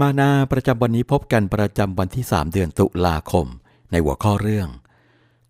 มานาประจำวันนี้พบกันประจำวันที่ 3 เดือนตุลาคม ในหัวข้อเรื่อง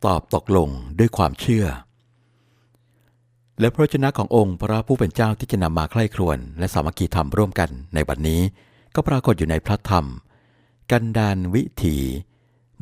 ตอบตกลงด้วยความเชื่อ และพระวจนะขององค์พระผู้เป็นเจ้าที่จะนำมาใคร่ครวญและสามัคคีธรรมร่วมกันในวันนี้ ก็ปรากฏอยู่ในพระธรรม กันดานวิถี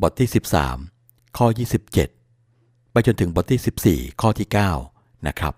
บทที่ 13 ข้อ 27 ไปจนถึงบทที่ 14 ข้อที่ 9 นะครับ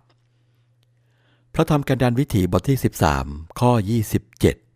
พระธรรมกันดานวิถีบทที่ 13 ข้อ 27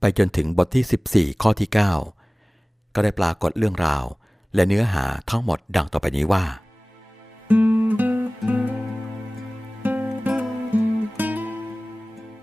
ไปจนถึงบทที่ 14 ข้อที่ 9 ก็ได้ปรากฏเรื่องราว และเนื้อหาทั้งหมดดังต่อไปนี้ว่า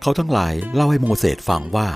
เขาทั้งหลายเล่าให้โมเสสฟังว่า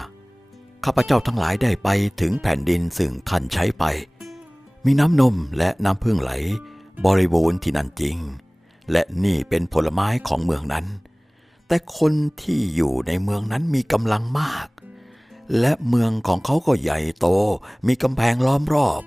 ข้าพเจ้าทั้งหลายได้ไปถึงแผ่นดินซึ่งท่านใช้ไป มีน้ำนมและน้ำพึ่งไหล บริบูรณ์ที่นั่นจริง และนี่เป็นผลไม้ของเมืองนั้น แต่คนที่อยู่ในเมืองนั้นมีกำลังมาก และเมืองของเขาก็ใหญ่โต มีกำแพงล้อมรอบ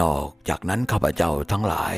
นอกจากนั้นข้าพเจ้าทั้งหลาย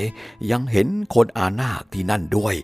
ยังเห็นคนอานาคที่นั่นด้วย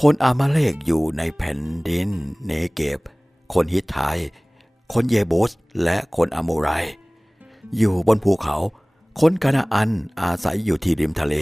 คนอามาเลกอยู่ในแผ่นดินเนเกบ คนฮิตไทย คนเยโบส และคนอาโมไร อยู่บนภูเขา คนกานาอันอาศัยอยู่ที่ริมทะเล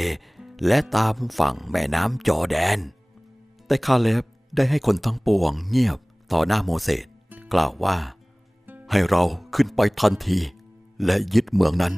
และตามฝั่งแม่น้ำจอแดน แต่คาเลบได้ให้คนทั้งปวงเงียบต่อหน้าโมเสสกล่าวว่า ให้เราขึ้นไปทันทีและยึดเมืองนั้น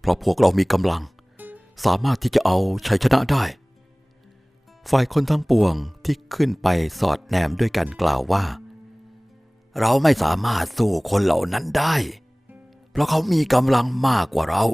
เพราะพวกเรามีกำลัง สามารถที่จะเอาชัยชนะได้ ฝ่ายคนทั้งปวงที่ขึ้นไปสอดแนมด้วยกันกล่าวว่า เราไม่สามารถสู้คนเหล่านั้นได้ เพราะเขามีกำลังมากกว่าเรา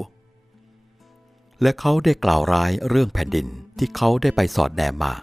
และเขาได้กล่าวร้ายเรื่องแผ่นดินที่เขาได้ไปสอดแนมมา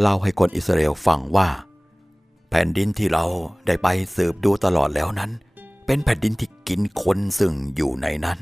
เล่าให้คนอิสราเอลฟังว่า แผ่นดินที่เราได้ไปสืบดูตลอดแล้วนั้น เป็นแผ่นดินที่กินคนซึ่งอยู่ในนั้น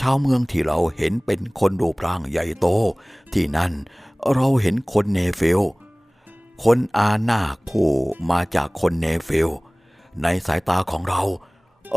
ชาวเมืองที่เราเห็นเป็นคนรูปร่างใหญ่โต ที่นั่นเราเห็นคนเนฟิลคนอานาคผู้มาจากคนเนฟิลในสายตาของเรา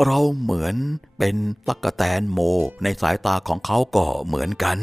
เราเหมือนเป็นตักกแตนโมในสายตาของเขาก็เหมือนกัน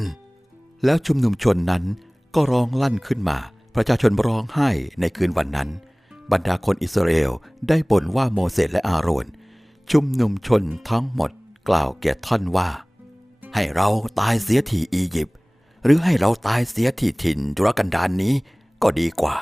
แล้วชุมนุมชนนั้นก็ร้องลั่นขึ้นมา ประชาชนร้องไห้ในคืนวันนั้น บรรดาคนอิสราเอลได้บ่นว่าโมเสสและอาโรน ชุมนุมชนทั้งหมดกล่าวแก่ท่านว่า ให้เราตายเสียที่อียิปต์หรือให้เราตายเสียที่ถิ่นทุรกันดารนนี้ก็ดีกว่า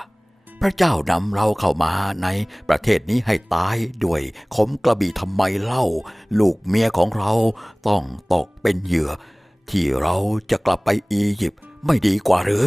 พระเจ้านำเราเข้ามาในประเทศนี้ให้ตายด้วยขมกระบี่ทำไมเล่า ลูกเมียของเราต้องตกเป็นเหยื่อ ที่เราจะกลับไปอียิปต์ไม่ดีกว่าหรือ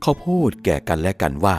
เขาพูดแก่กันและกันว่า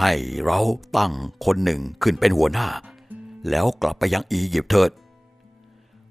ให้เราตั้งคนหนึ่งขึ้นเป็นหัวหน้า แล้วกลับไปยังอียิปต์เถิด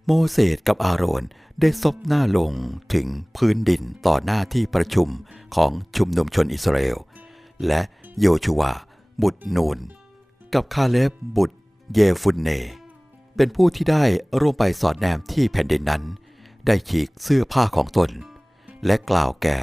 โมเสสกับอาโรนได้ซบหน้าลงถึงพื้นดินต่อหน้าที่ประชุมของชุมนุมชนอิสราเอล และโยชูวา บุตรนูน กับคาเลบบุตรเยฟุนเน เป็นผู้ที่ได้ร่วมไปสอดแนมที่แผ่นดินนั้น ได้ฉีกเสื้อผ้าของตน และกล่าวแก่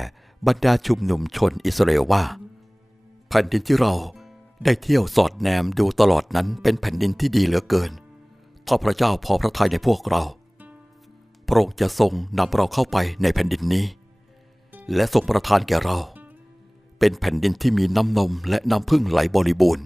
บรรดาชุมนุมชนอิสราเอลว่า แผ่นดินที่เราได้เที่ยวสอดแนมดูตลอดนั้นเป็นแผ่นดินที่ดีเหลือเกินถ้าพระเจ้าพอพระทัยในพวกเรา พระองค์จะทรงนำเราเข้าไปในแผ่นดินนี้ และทรงประทานแก่เรา เป็นแผ่นดินที่มีน้ำนมและน้ำพึ่งไหลบริบูรณ์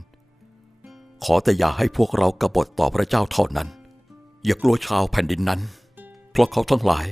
ขอแต่อย่าให้พวกเรากบฏต่อพระเจ้าเท่านั้น อย่ากลัวชาวแผ่นดินนั้น เพราะเขาทั้งหลาย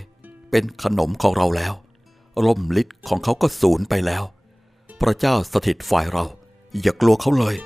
เป็นขนมของเราแล้วร่มฤทธิ์ของเขาก็สูญไปแล้ว พระเจ้าสถิตฝ่ายเรา อย่ากลัวเขาเลย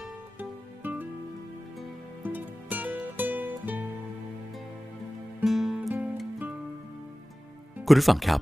คุณผู้ฟังครับ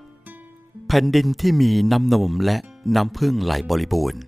แผ่นดินที่มีน้ำนมและน้ำพึ่งไหลบริบูรณ์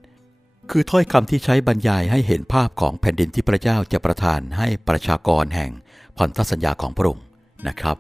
คือถ้อยคำที่ใช้บรรยายให้เห็นภาพของแผ่นดินที่พระเจ้าจะประทานให้ประชากรแห่งพันธสัญญาของพระองค์นะครับ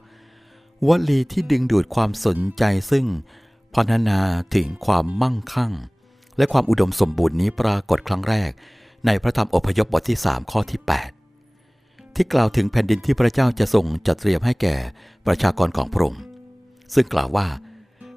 วลีที่ดึงดูดความสนใจซึ่งพรรณนาถึงความมั่งคั่ง และความอุดมสมบูรณ์นี้ปรากฏครั้งแรก ในพระธรรมอพยพบทที่ 3 ข้อที่ 8 ที่กล่าวถึงแผ่นดินที่พระเจ้าจะทรงจัดเตรียมให้แก่ประชากรของพระองค์ซึ่งกล่าวว่า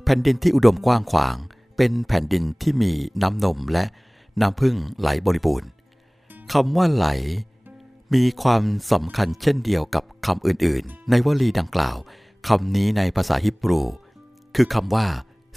แผ่นดินที่อุดมกว้างขวาง เป็นแผ่นดินที่มีน้ำนมและน้ำพึ่งไหลบริบูรณ์คำว่าไหล มีความสำคัญเช่นเดียวกับคำอื่นๆ ในวลีดังกล่าวคำนี้ในภาษาฮิบรู คือคำว่า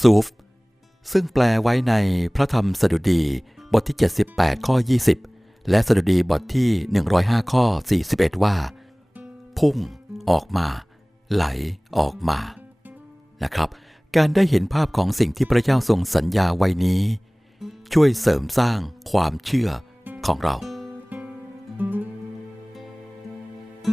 ซูฟ ซึ่งแปลไว้ในพระธรรมสดุดีบทที่ 78 ข้อ 20 และสดุดีบทที่ 105 ข้อ 41 ว่า พุ่งออกมา ไหลออกมานะครับ การได้เห็นภาพของสิ่งที่พระเจ้าทรงสัญญาไว้นี้ ช่วยเสริมสร้างความเชื่อของเรา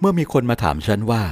เมื่อมีคนมาถามฉันว่า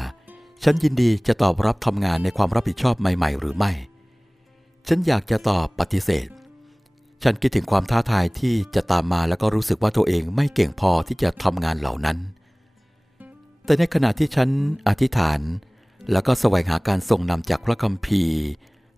ฉันยินดีจะตอบรับทำงานในความรับผิดชอบใหม่ ๆ หรือไม่ ฉันอยากจะตอบปฏิเสธ ฉันคิดถึงความท้าทายที่จะตามมาแล้วก็รู้สึกว่าตัวเองไม่เก่งพอที่จะทำงานเหล่านั้น แต่ในขณะที่ฉันอธิษฐาน แล้วก็แสวงหาการทรงนำจากพระคัมภีร์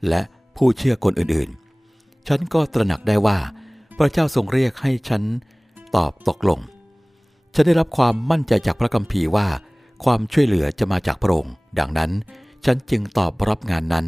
และผู้เชื่อคนอื่นๆ ฉันก็ตระหนักได้ว่า พระเจ้าทรงเรียกให้ฉันตอบตกลง ฉันได้รับความมั่นใจจากพระคัมภีร์ว่า ความช่วยเหลือจะมาจากพระองค์ ดังนั้น ฉันจึงตอบรับงานนั้น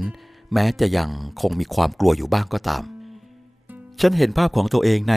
แม้จะยังคงมีความกลัวอยู่บ้างก็ตาม ฉันเห็นภาพของตัวเองใน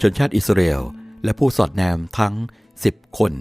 ชนชาติอิสราเอลและผู้สอดแนมทั้ง 10 คน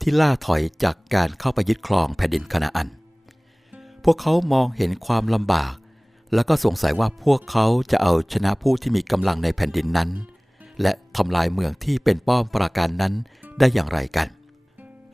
ที่ล่าถอยจากการเข้าไปยึดครองแผ่นดินคานาอัน พวกเขามองเห็นความลำบาก แล้วก็สงสัยว่าพวกเขาจะเอาชนะผู้ที่มีกำลังในแผ่นดินนั้น และทำลายเมืองที่เป็นป้อมปราการนั้นได้อย่างไรกันเ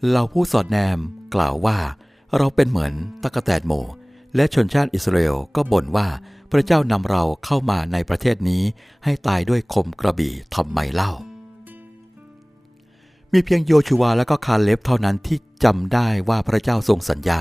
เราผู้สอดแนมกล่าวว่า เราเป็นเหมือนตะกะแตนโม และชนชาติอิสราเอลก็บ่นว่าพระเจ้านำเราเข้ามาในประเทศนี้ให้ตายด้วยคมกระบี่ทำไมเล่า มีเพียงโยชูวาและก็คาเลฟเท่านั้นที่จำได้ว่าพระเจ้าทรงสัญญา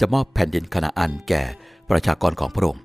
จะมอบแผ่นดินคณาอันแก่ประชากรของพระองค์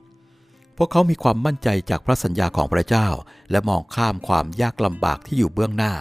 พวกเขามีความมั่นใจจากพระสัญญาของพระเจ้า และมองข้ามความยากลำบากที่อยู่เบื้องหน้า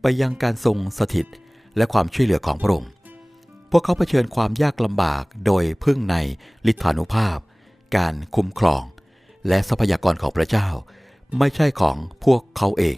ไปยังการทรงสถิต และความช่วยเหลือของพระองค์ พวกเขาเผชิญความยากลำบากโดยพึ่งในฤทธานุภาพ การคุ้มครอง และทรัพยากรของพระเจ้า ไม่ใช่ของพวกเขาเอง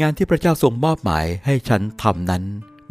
งานที่พระเจ้าทรงมอบหมายให้ฉันทำนั้น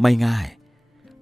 ไม่ง่าย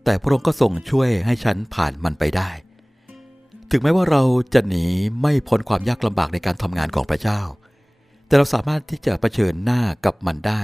แต่พระองค์ก็ทรงช่วยให้ฉันผ่านมันไปได้ ถึงแม้ว่าเราจะหนีไม่พ้นความยากลำบากในการทำงานของพระเจ้า แต่เราสามารถที่จะเผชิญหน้ากับมันได้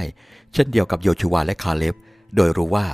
เช่นเดียวกับโยชูวาและคาเลบโดยรู้ว่า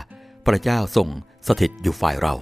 พระเจ้าทรงสถิตอยู่ฝ่ายเรา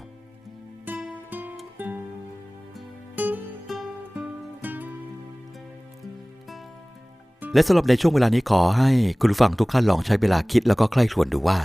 และสำหรับในช่วงเวลานี้ขอให้คุณผู้ฟังทุกท่านลองใช้เวลาคิดแล้วก็ใคร่ครวญดูว่า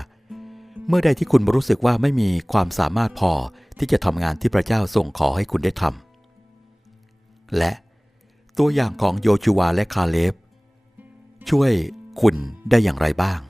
เมื่อใดที่คุณรู้สึกว่าไม่มีความสามารถพอที่จะทำงานที่พระเจ้าทรงขอให้คุณได้ทำและตัวอย่างของโยชูวาและคาเลบ ช่วยคุณได้อย่างไรบ้าง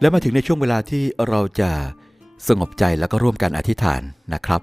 และมาถึงในช่วงเวลาที่เราจะสงบใจแล้วก็ร่วมกันอธิษฐานนะครับ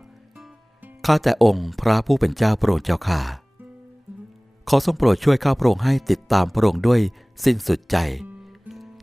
ข้าแต่องค์พระผู้เป็นเจ้าโปรดเจ้าข้าขอทรงโปรดช่วยข้าพระองค์ให้ติดตามพระองค์ด้วยสิ้นสุดใจ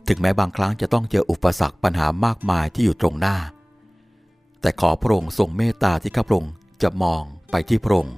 ถึงแม้บางครั้งจะต้องเจออุปสรรคปัญหามากมายที่อยู่ตรงหน้า แต่ขอพระองค์ทรงเมตตาที่ข้าพระองค์ จะมองไปที่พระองค์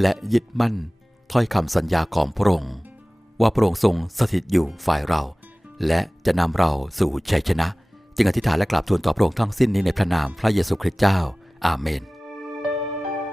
และยึดมั่นถ้อยคำสัญญาของพระองค์ว่าพระองค์ทรงสถิตอยู่ฝ่ายเรา และจะนำเราสู่ชัยชนะ จึงอธิษฐานและกราบทูลต่อพระองค์ทั้งสิ้นนี้ในพระนามพระเยซูคริสต์เจ้า อาเมน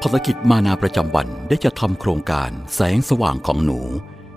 ภารกิจมานาประจำวันได้จะทำโครงการแสงสว่างของหนู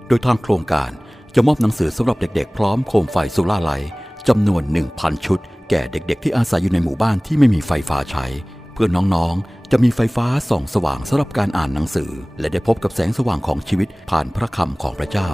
โดยทางโครงการจะมอบหนังสือสำหรับเด็กๆ พร้อมโคมไฟโซลาไลท์จำนวน 1,000 ชุด แก่เด็กๆ ที่อาศัยอยู่ในหมู่บ้านที่ไม่มีไฟฟ้าใช้ เพื่อน้องๆ จะมีไฟฟ้าส่องสว่างสำหรับการอ่านหนังสือ และได้พบกับแสงสว่างของชีวิตผ่านพระคำของพระเจ้า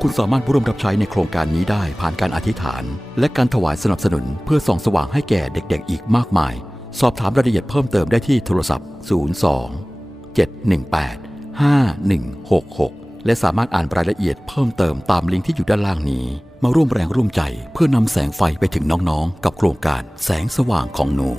คุณสามารถร่วมรับใช้ในโครงการนี้ได้ผ่านการอธิษฐาน และการถวายสนับสนุนเพื่อส่องสว่างให้แก่เด็กๆ อีกมากมาย สอบถามรายละเอียดเพิ่มเติมได้ที่โทรศัพท์ 02 718 5166 และสามารถอ่านรายละเอียดเพิ่มเติมตามลิงก์ที่อยู่ด้านล่างนี้ มาร่วมแรงร่วมใจเพื่อนำแสงไฟไปถึงน้องๆ กับโครงการแสงสว่างของหนู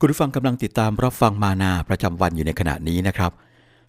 คุณผู้ฟังกำลังติดตามรับฟังมานาประจำวันอยู่ในขณะนี้นะครับ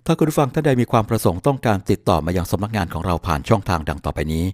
ถ้าคุณผู้ฟังท่านใดมีความประสงค์ต้องการติดต่อมายังสำนักงานของเราผ่านช่องทางดังต่อไปนี้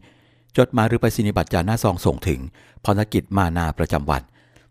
จดหมายหรือไปรษณียบัตรจานหน้าซองส่งถึงภารกิจมานาประจำวัน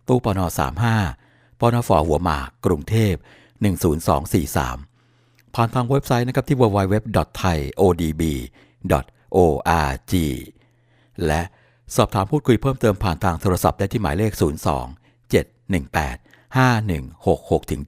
ตู้ปน35ปนฟหัวหมากกรุงเทพ 10243 ผ่านทางเว็บไซต์นะครับที่ www.thaiodb.org และสอบถามพูดคุยเพิ่มเติมผ่านทางโทรศัพท์ได้ที่หมายเลข 02 718 5166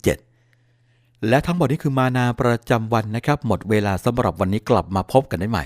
7และทั้งหมดนี้คือมานาประจำวันนะครับ หมดเวลาสำหรับวันนี้กลับมาพบกันได้ใหม่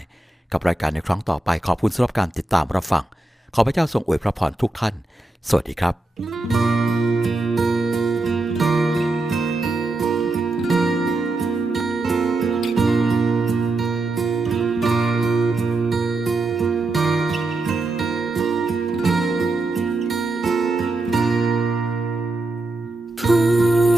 กับรายการในครั้งต่อไปขอบคุณสำหรับการติดตามรับฟัง ขอพระเจ้าทรงอวยพระพรทุกท่าน สวัสดีครับ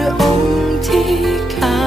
ระองค์ที่ข้า